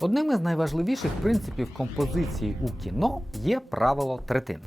Одним із найважливіших принципів композиції у кіно є правило третин.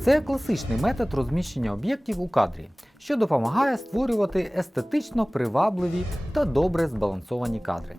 Це класичний метод розміщення об'єктів у кадрі, що допомагає створювати естетично привабливі та добре збалансовані кадри.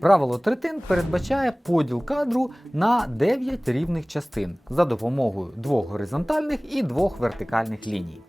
Правило третин передбачає поділ кадру на 9 рівних частин за допомогою двох горизонтальних і двох вертикальних ліній.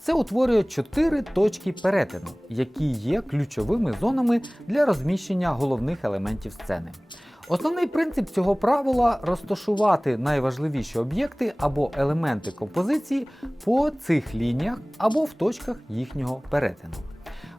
Це утворює 4 точки перетину, які є ключовими зонами для розміщення головних елементів сцени. Основний принцип цього правила розташувати найважливіші об'єкти або елементи композиції по цих лініях або в точках їхнього перетину.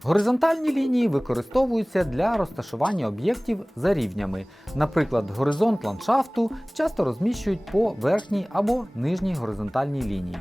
Горизонтальні лінії використовуються для розташування об'єктів за рівнями. Наприклад, горизонт ландшафту часто розміщують по верхній або нижній горизонтальній лінії.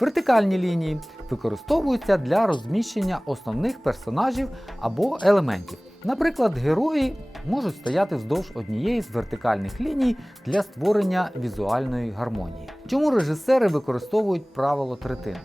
Вертикальні лінії використовуються для розміщення основних персонажів або елементів. Наприклад, герої можуть стояти вздовж однієї з вертикальних ліній для створення візуальної гармонії. Чому режисери використовують правило третин?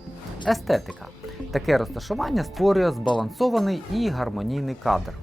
Естетика. Таке розташування створює збалансований і гармонійний кадр.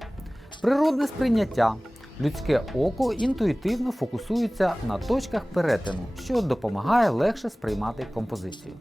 Природне сприйняття. Людське око інтуїтивно фокусується на точках перетину, що допомагає легше сприймати композицію.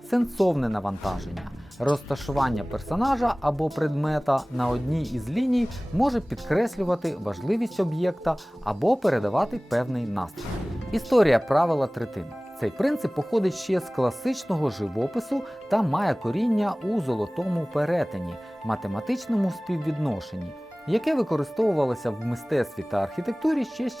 Сенсовне навантаження. Розташування персонажа або предмета на одній із ліній може підкреслювати важливість об'єкта або передавати певний настрій. Історія правила третин. Цей принцип походить ще з класичного живопису та має коріння у золотому перетині, математичному співвідношенні, яке використовувалося в мистецтві та архітектурі ще з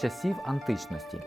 часів античності.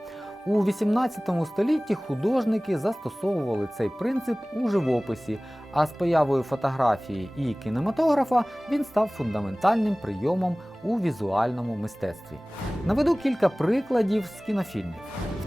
У 18 столітті художники застосовували цей принцип у живописі, а з появою фотографії і кінематографа він став фундаментальним прийомом у візуальному мистецтві. Наведу кілька прикладів з кінофільмів.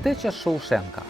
Втеча Шоушенка.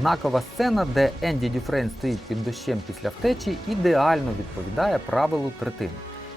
Знакова сцена, де Енді Дюфрейн стоїть під дощем після втечі, ідеально відповідає правилу третин.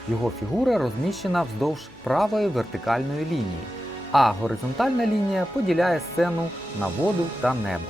Його фігура розміщена вздовж правої вертикальної лінії, а горизонтальна лінія поділяє сцену на воду та небо.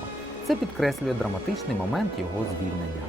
Це підкреслює драматичний момент його звільнення.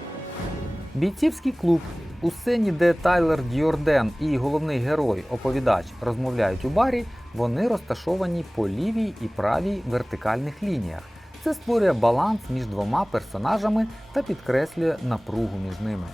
Бійцівський клуб. У сцені, де Тайлер Дьорден і головний герой, оповідач, розмовляють у барі, вони розташовані по лівій і правій вертикальних лініях. Це створює баланс між двома персонажами та підкреслює напругу між ними.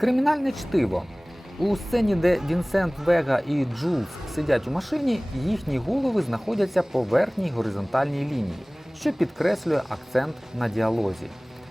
Кримінальне чтиво. У сцені, де Вінсент Вега і Джулс сидять у машині, їхні голови знаходяться по верхній горизонтальній лінії, що підкреслює акцент на діалозі.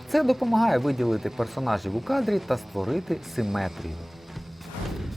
Це допомагає виділити персонажів у кадрі та створити симетрію.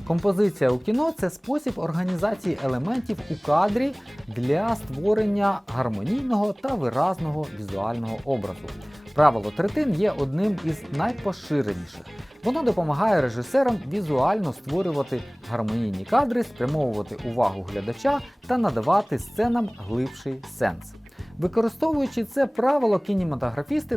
Композиція у кіно це спосіб організації елементів у кадрі для створення гармонійного та виразного візуального образу. Правило третин є одним із найпоширеніших. Воно допомагає режисерам візуально створювати гармонійні кадри, спрямовувати увагу глядача та надавати сценам глибший сенс. Використовуючи це правило, кінематографісти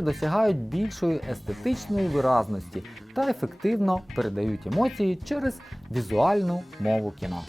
досягають більшої естетичної виразності та ефективно передають емоції через візуальну мову кіно.